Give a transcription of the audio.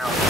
now.